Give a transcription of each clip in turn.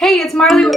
Hey, it's Marley.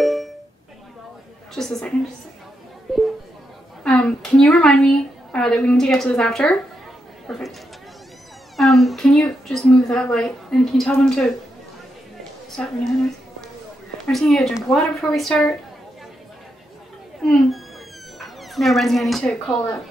Just a second, just a second. Um, can you remind me uh, that we need to get to this after? Perfect. Um, can you just move that light and can you tell them to stop making noise? I'm just gonna a drink of water before we start. Hmm. That reminds me I need to call up.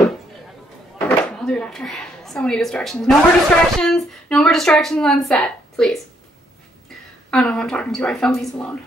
I'll do it after. So many distractions. No more distractions. No more distractions on set, please. I don't know who I'm talking to. I film these alone.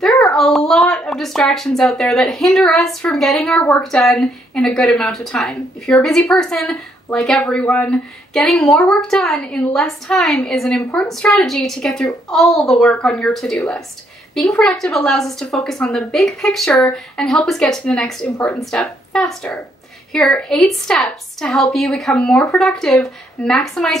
There are a lot of distractions out there that hinder us from getting our work done in a good amount of time. If you're a busy person, like everyone, getting more work done in less time is an important strategy to get through all the work on your to-do list. Being productive allows us to focus on the big picture and help us get to the next important step faster. Here are eight steps to help you become more productive, maximize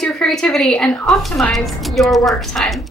your creativity, and optimize your work time.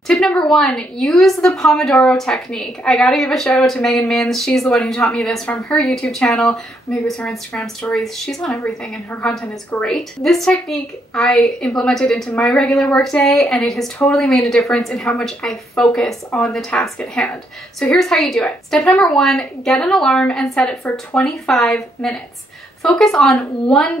One, use the Pomodoro technique. I gotta give a shout out to Megan Minns. She's the one who taught me this from her YouTube channel, maybe it was her Instagram stories. She's on everything and her content is great. This technique I implemented into my regular workday and it has totally made a difference in how much I focus on the task at hand. So here's how you do it. Step number one, get an alarm and set it for 25 minutes. Focus on one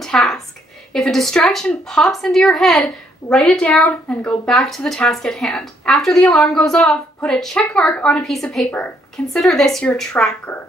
task. If a distraction pops into your head, write it down, and go back to the task at hand. After the alarm goes off, put a check mark on a piece of paper. Consider this your tracker.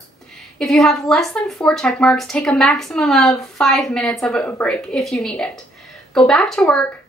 If you have less than four check marks, take a maximum of five minutes of a break if you need it. Go back to work,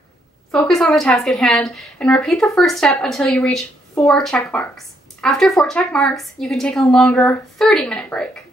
focus on the task at hand, and repeat the first step until you reach four check marks. After four check marks, you can take a longer 30 minute break.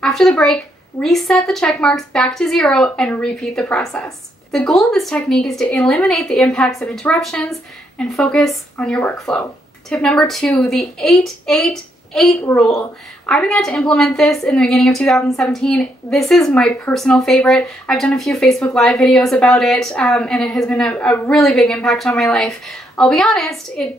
After the break, reset the check marks back to zero and repeat the process. The goal of this technique is to eliminate the impacts of interruptions and focus on your workflow. Tip number two, the 888 rule. I began to implement this in the beginning of 2017. This is my personal favorite. I've done a few Facebook Live videos about it um, and it has been a, a really big impact on my life. I'll be honest, it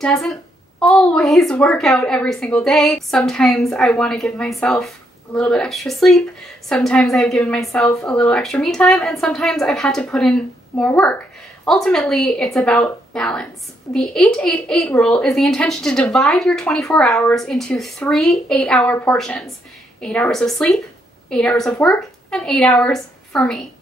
doesn't always work out every single day. Sometimes I want to give myself a little bit extra sleep. Sometimes I've given myself a little extra me time and sometimes I've had to put in more work. Ultimately, it's about balance. The 888 rule is the intention to divide your 24 hours into three eight hour portions. Eight hours of sleep, eight hours of work, and eight hours for me.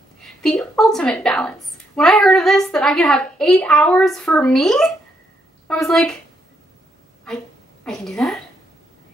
The ultimate balance. When I heard of this, that I could have eight hours for me, I was like, I, I can do that?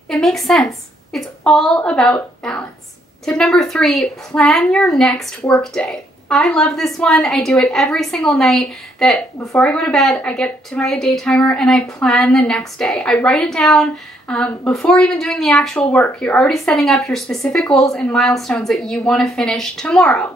It makes sense. It's all about balance. Tip number three, plan your next workday. I love this one. I do it every single night that before I go to bed, I get to my day timer and I plan the next day. I write it down um, before even doing the actual work. You're already setting up your specific goals and milestones that you want to finish tomorrow.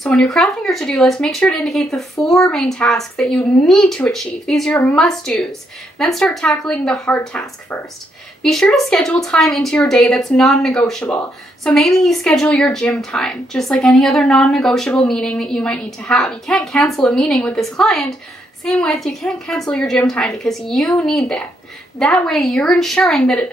So when you're crafting your to-do list, make sure to indicate the four main tasks that you need to achieve. These are your must-dos. Then start tackling the hard task first. Be sure to schedule time into your day that's non-negotiable. So maybe you schedule your gym time, just like any other non-negotiable meeting that you might need to have. You can't cancel a meeting with this client, same with you can't cancel your gym time because you need that. That way you're ensuring that it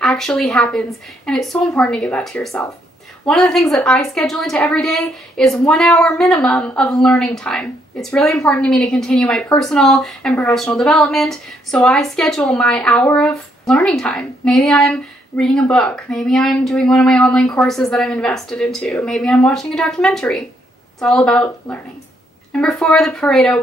actually happens and it's so important to give that to yourself. One of the things that I schedule into every day is one hour minimum of learning time. It's really important to me to continue my personal and professional development, so I schedule my hour of learning time. Maybe I'm reading a book, maybe I'm doing one of my online courses that I'm invested into, maybe I'm watching a documentary. It's all about learning. Number four, the Pareto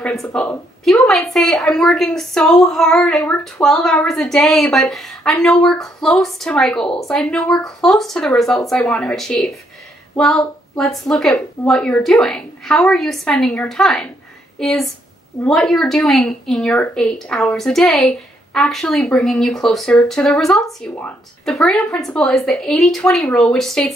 principle. People might say, I'm working so hard, I work 12 hours a day, but I'm nowhere close to my goals. I'm nowhere close to the results I want to achieve. Well, let's look at what you're doing. How are you spending your time? Is what you're doing in your eight hours a day actually bringing you closer to the results you want. The Pareto principle is the 80-20 rule, which states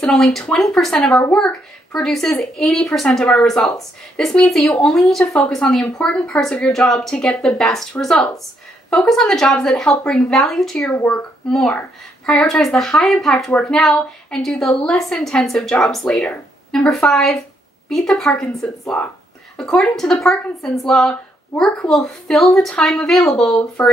that only 20% of our work produces 80% of our results. This means that you only need to focus on the important parts of your job to get the best results. Focus on the jobs that help bring value to your work more. Prioritize the high impact work now and do the less intensive jobs later. Number five, beat the Parkinson's law. According to the Parkinson's law, work will fill the time available for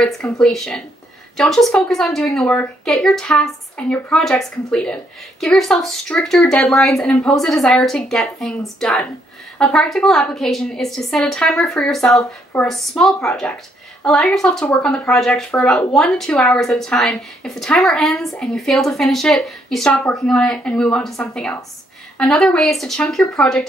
its completion. Don't just focus on doing the work, get your tasks and your projects completed. Give yourself stricter deadlines and impose a desire to get things done. A practical application is to set a timer for yourself for a small project. Allow yourself to work on the project for about one to two hours at a time. If the timer ends and you fail to finish it, you stop working on it and move on to something else. Another way is to chunk your project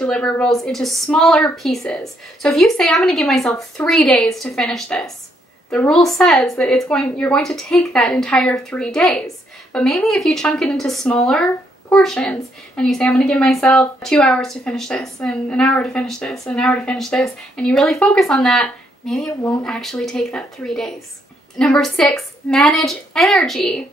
deliverables into smaller pieces. So if you say, I'm gonna give myself three days to finish this, the rule says that it's going, you're going to take that entire three days. But maybe if you chunk it into smaller portions and you say, I'm gonna give myself two hours to finish this and an hour to finish this, and an hour to finish this, and you really focus on that, maybe it won't actually take that three days. Number six, manage energy,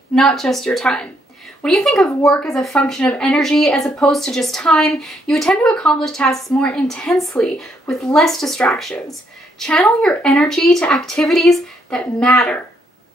not just your time. When you think of work as a function of energy as opposed to just time, you tend to accomplish tasks more intensely with less distractions. Channel your energy to activities that matter.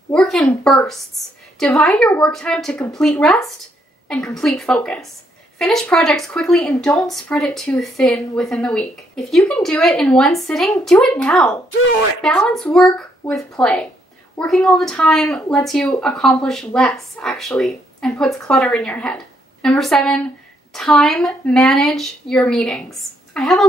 Work in bursts. Divide your work time to complete rest and complete focus. Finish projects quickly and don't spread it too thin within the week. If you can do it in one sitting, do it now. Do it! Balance work with play. Working all the time lets you accomplish less, actually, and puts clutter in your head. Number seven, time manage your meetings. I have a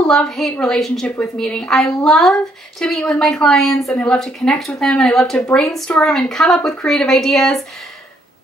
love-hate relationship with meeting. I love to meet with my clients and I love to connect with them and I love to brainstorm and come up with creative ideas,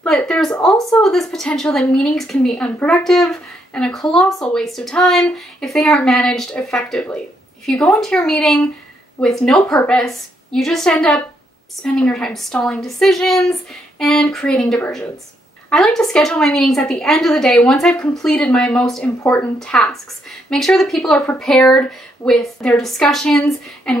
but there's also this potential that meetings can be unproductive and a colossal waste of time if they aren't managed effectively. If you go into your meeting with no purpose, you just end up spending your time stalling decisions and creating diversions. I like to schedule my meetings at the end of the day once I've completed my most important tasks. Make sure that people are prepared with their discussions and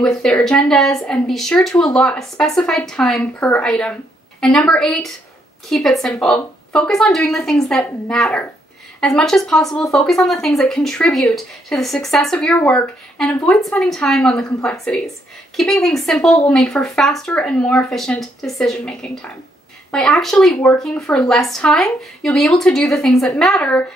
with their agendas and be sure to allot a specified time per item. And number eight, Keep it simple. Focus on doing the things that matter. As much as possible, focus on the things that contribute to the success of your work and avoid spending time on the complexities. Keeping things simple will make for faster and more efficient decision-making time. By actually working for less time, you'll be able to do the things that matter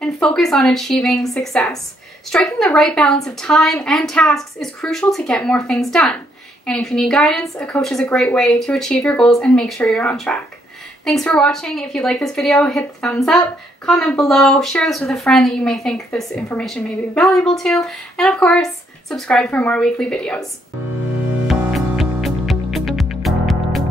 and focus on achieving success. Striking the right balance of time and tasks is crucial to get more things done. And if you need guidance, a coach is a great way to achieve your goals and make sure you're on track. Thanks for watching. If you like this video, hit the thumbs up, comment below, share this with a friend that you may think this information may be valuable to, and of course, subscribe for more weekly videos.